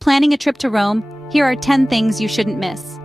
Planning a trip to Rome? Here are 10 things you shouldn't miss.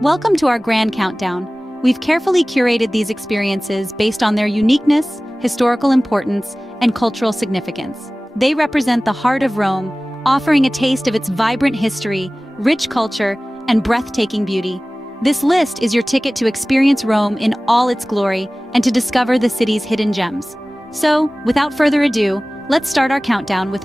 Welcome to our grand countdown. We've carefully curated these experiences based on their uniqueness, historical importance, and cultural significance. They represent the heart of Rome, offering a taste of its vibrant history, rich culture, and breathtaking beauty. This list is your ticket to experience Rome in all its glory and to discover the city's hidden gems. So, without further ado, let's start our countdown with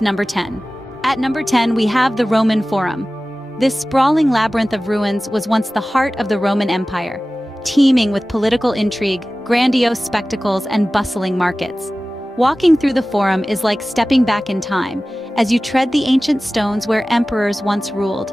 number 10. At number 10, we have the Roman Forum. This sprawling labyrinth of ruins was once the heart of the Roman Empire, teeming with political intrigue, grandiose spectacles, and bustling markets. Walking through the Forum is like stepping back in time, as you tread the ancient stones where emperors once ruled.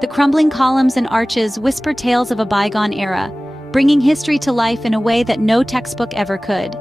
The crumbling columns and arches whisper tales of a bygone era, bringing history to life in a way that no textbook ever could.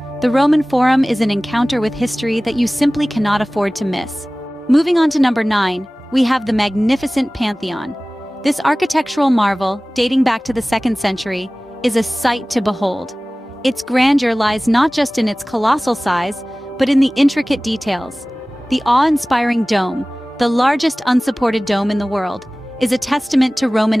The Roman Forum is an encounter with history that you simply cannot afford to miss. Moving on to number 9, we have the magnificent Pantheon. This architectural marvel, dating back to the 2nd century, is a sight to behold. Its grandeur lies not just in its colossal size, but in the intricate details. The awe-inspiring dome, the largest unsupported dome in the world, is a testament to Roman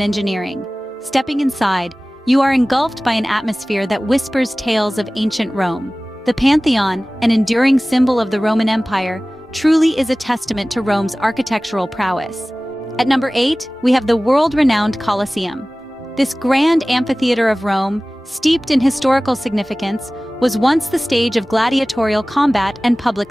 engineering. Stepping inside, you are engulfed by an atmosphere that whispers tales of ancient Rome. The Pantheon, an enduring symbol of the Roman Empire, truly is a testament to Rome's architectural prowess. At number 8, we have the world-renowned Colosseum. This grand amphitheater of Rome, steeped in historical significance, was once the stage of gladiatorial combat and public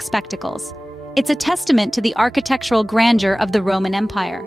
spectacles. It's a testament to the architectural grandeur of the Roman Empire.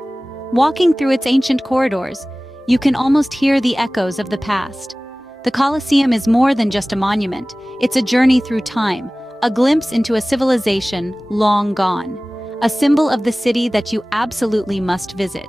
Walking through its ancient corridors, you can almost hear the echoes of the past. The Colosseum is more than just a monument, it's a journey through time, a glimpse into a civilization long gone, a symbol of the city that you absolutely must visit.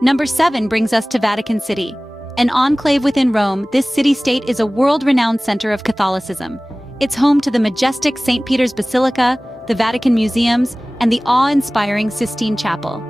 Number 7 brings us to Vatican City. An enclave within Rome, this city-state is a world-renowned center of Catholicism. It's home to the majestic St. Peter's Basilica, the Vatican Museums, and the awe-inspiring Sistine Chapel.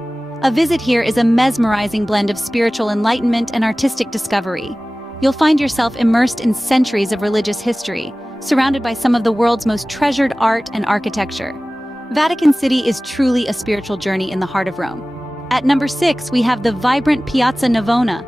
A visit here is a mesmerizing blend of spiritual enlightenment and artistic discovery. You'll find yourself immersed in centuries of religious history, surrounded by some of the world's most treasured art and architecture. Vatican City is truly a spiritual journey in the heart of Rome. At number 6, we have the vibrant Piazza Navona.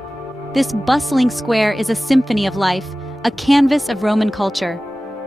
This bustling square is a symphony of life, a canvas of Roman culture.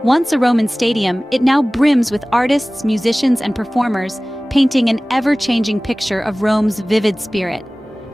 Once a Roman stadium, it now brims with artists, musicians, and performers, painting an ever-changing picture of Rome's vivid spirit.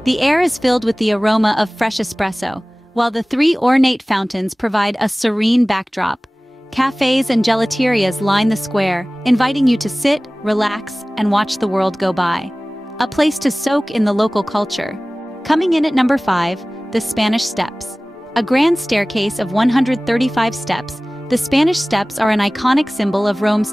The air is filled with the aroma of fresh espresso, while the three ornate fountains provide a serene backdrop, Cafes and gelaterias line the square, inviting you to sit, relax, and watch the world go by. A place to soak in the local culture. Coming in at number 5, the Spanish Steps. A grand staircase of 135 steps, the Spanish Steps are an iconic symbol of Rome's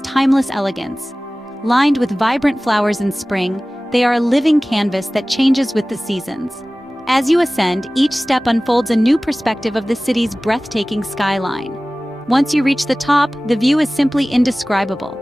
timeless elegance. Lined with vibrant flowers in spring, they are a living canvas that changes with the seasons. As you ascend, each step unfolds a new perspective of the city's breathtaking skyline. Once you reach the top, the view is simply indescribable.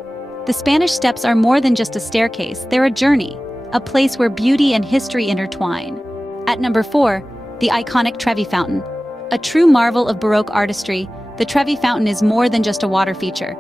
The Spanish Steps are more than just a staircase, they're a journey, a place where beauty and history intertwine. At number 4, the iconic Trevi Fountain. A true marvel of Baroque artistry, the Trevi Fountain is more than just a water feature.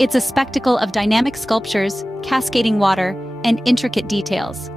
It's a spectacle of dynamic sculptures, cascading water, and intricate details.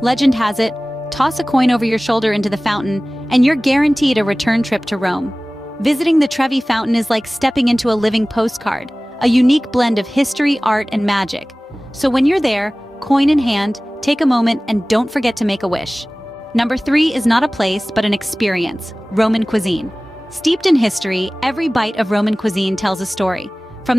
Legend has it, toss a coin over your shoulder into the fountain, and you're guaranteed a return trip to Rome. Visiting the Trevi Fountain is like stepping into a living postcard, a unique blend of history, art, and magic. So when you're there, coin in hand, take a moment and don't forget to make a wish. Number three is not a place, but an experience, Roman cuisine. Steeped in history, every bite of Roman cuisine tells a story. From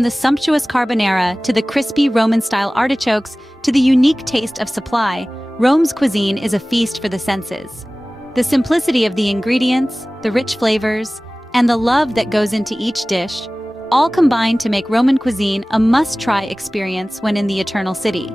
the sumptuous carbonara to the crispy Roman-style artichokes to the unique taste of supplì, Rome's cuisine is a feast for the senses. The simplicity of the ingredients, the rich flavors, and the love that goes into each dish, all combine to make Roman cuisine a must-try experience when in the Eternal City.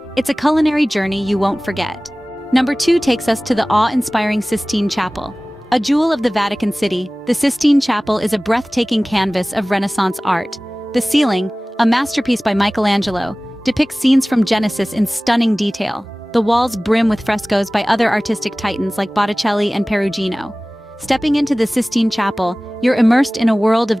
It's a culinary journey you won't forget. Number two takes us to the awe-inspiring Sistine Chapel. A jewel of the Vatican City, the Sistine Chapel is a breathtaking canvas of Renaissance art. The ceiling, a masterpiece by Michelangelo, depicts scenes from Genesis in stunning detail. The walls brim with frescoes by other artistic titans like Botticelli and Perugino. Stepping into the Sistine Chapel, you're immersed in a world of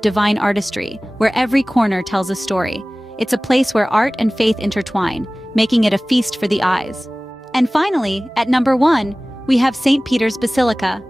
divine artistry, where every corner tells a story. It's a place where art and faith intertwine, making it a feast for the eyes. And finally, at number one, we have St. Peter's Basilica.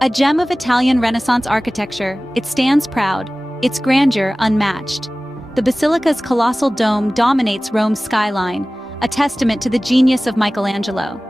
A gem of Italian Renaissance architecture, it stands proud, its grandeur unmatched. The basilica's colossal dome dominates Rome's skyline, a testament to the genius of Michelangelo.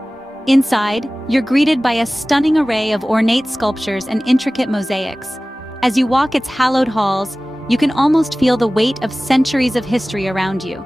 Inside, you're greeted by a stunning array of ornate sculptures and intricate mosaics. As you walk its hallowed halls, you can almost feel the weight of centuries of history around you.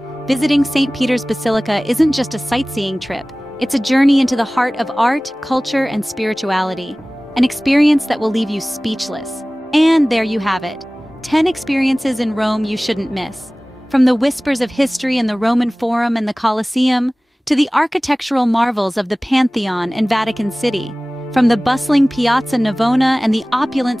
Visiting St. Peter's Basilica isn't just a sightseeing trip, it's a journey into the heart of art, culture, and spirituality, an experience that will leave you speechless. And there you have it 10 experiences in Rome you shouldn't miss. From the whispers of history in the Roman Forum and the Colosseum, to the architectural marvels of the Pantheon and Vatican City, from the bustling Piazza Navona and the opulent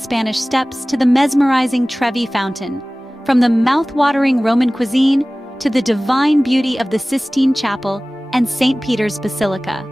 Spanish Steps to the mesmerizing Trevi Fountain, from the mouth-watering Roman cuisine to the divine beauty of the Sistine Chapel and St. Peter's Basilica.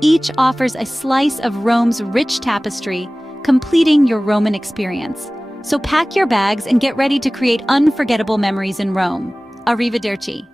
Each offers a slice of Rome's rich tapestry, completing your Roman experience. So pack your bags and get ready to create unforgettable memories in Rome. Arrivederci.